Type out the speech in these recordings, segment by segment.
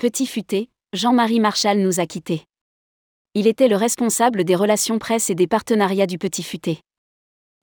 Petit futé, Jean-Marie Marchal nous a quittés. Il était le responsable des relations presse et des partenariats du Petit Futé.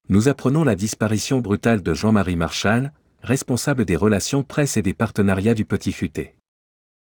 Nous apprenons la disparition brutale de Jean-Marie Marchal, responsable des relations presse et des partenariats du Petit Futé.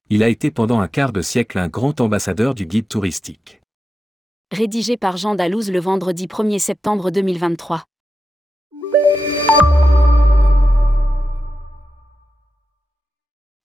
Il a été pendant un quart de siècle un grand ambassadeur du guide touristique. Rédigé par Jean Dalouse le vendredi 1er septembre 2023.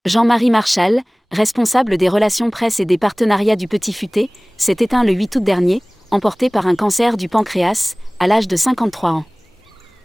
Jean-Marie Marchal, responsable des relations presse et des partenariats du Petit Futé, s'est éteint le 8 août dernier, emporté par un cancer du pancréas, à l'âge de 53 ans.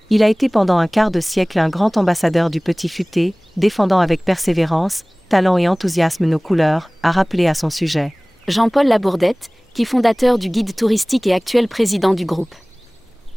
Il a été pendant un quart de siècle un grand ambassadeur du Petit Futé, défendant avec persévérance, talent et enthousiasme nos couleurs, a rappelé à son sujet. Jean-Paul Labourdette, qui fondateur du guide touristique et actuel président du groupe.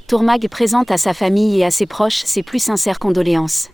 Tourmag présente à sa famille et à ses proches ses plus sincères condoléances.